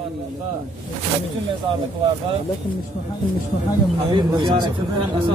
يعني ممكن تكون اقصى واحد. ممكن تكون اقصى واحد. ممكن تكون اقصى واحد. ممكن تكون اقصى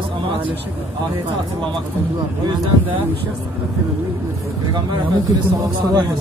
واحد. ممكن تكون اقصى واحد. ممكن تكون اقصى واحد. ممكن تكون اقصى واحد.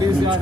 ممكن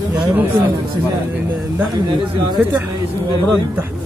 تكون اقصى واحد. ممكن تكون اقصى واحد. ممكن تكون اقصى واحد. ممكن تكون اقصى واحد. ممكن تكون اقصى واحد. ممكن تكون اقصى واحد. ممكن تكون اقصى واحد. ممكن تكون اقصى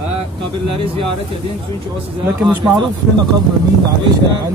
Ha kabirleri ziyaret edin çünkü o size Lakin مش معروف هنا قبر مين Ayşe, Ali,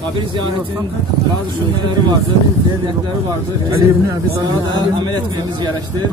Kabir ziyaretinin bazı sünneleri vardır, sünnetleri vardır. Ali ibn Abi Talib amel etmemiz gerektir.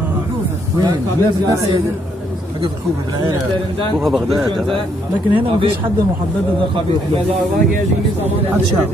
Kabir ziyareti حاجه في الكوفه بالعيله كوفه بغداد لكن هنا مفيش حد محدد ده خطيب محدش يعرف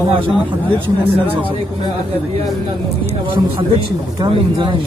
هو عشان ما تحددش من النبي صلى الله عليه وسلم عشان ما تحددش الكلام ده من زمان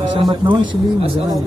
عشان ما تنويش ليه من زمان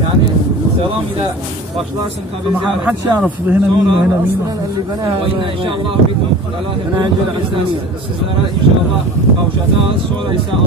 يعني ما حدش يعرف هنا مين وهنا مين.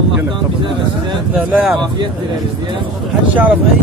وإن إن محدش يعرف اي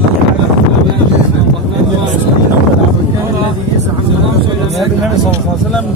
النبي صلى الله عليه وسلم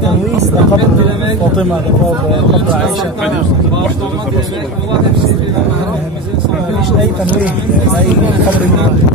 تنويس لقبر فاطمه لقبر عائشه مفيش اي تنويه اي قبر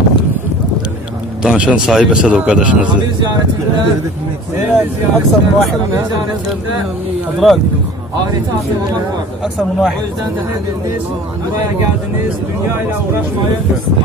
danışan sahip Esad o kardeşimizdi. ahirete hatırlamak vardır. O yüzden de her buraya geldiniz, dünya ile uğraşmayın,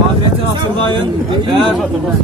ahirete hatırlayın. Eğer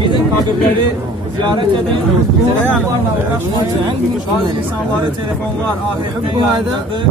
gidin kabirleri ziyaret edin. Telefonlarla uğraşmak için bazı insanları telefonlar, ahiretten yayındırdı.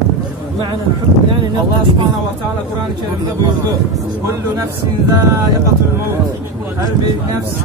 Yani Allah subhanahu ve teala Kur'an-ı Kerim'de buyurdu. Kullu nefsin zâikatul mevt. Her bir nefs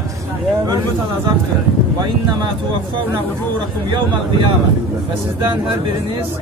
ölümü tadacaktır. Ve innemâ tuvaffavne ucurakum yevmel kıyame. Ve sizden her biriniz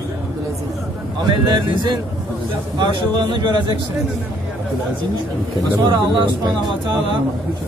amellerinizin karşılığını göreceksiniz. Və sonra Allah subhanahu wa ta'ala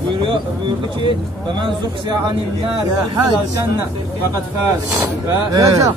buyuruyor, buyurdu ki, və mən zuxsiya anil nər və cənnə və qəd fəz və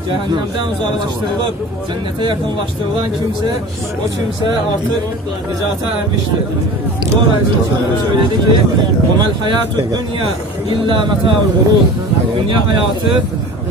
cəhənnəmdən uzaqlaşdırılıb, cənnətə yaxınlaşdırılan kimsə, o kimsə artıq nicata ermişdir. Sonra İsmail söyledi ki, və məl həyatü dünya illə mətəul qurur. Dünya həyatı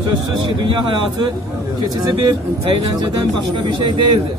Sözsüz ki dünya hayatı geçici bir eğlenceden başka bir şey değildir.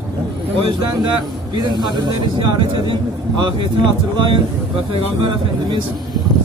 O yüzden de gidin kabirleri ziyaret edin, ahireti hatırlayın ve Peygamber Efendimiz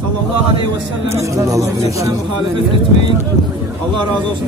sallallahu aleyhi ve sellem'e sünnetine muhalefet etmeyin. Allah razı olsun.